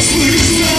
Слышно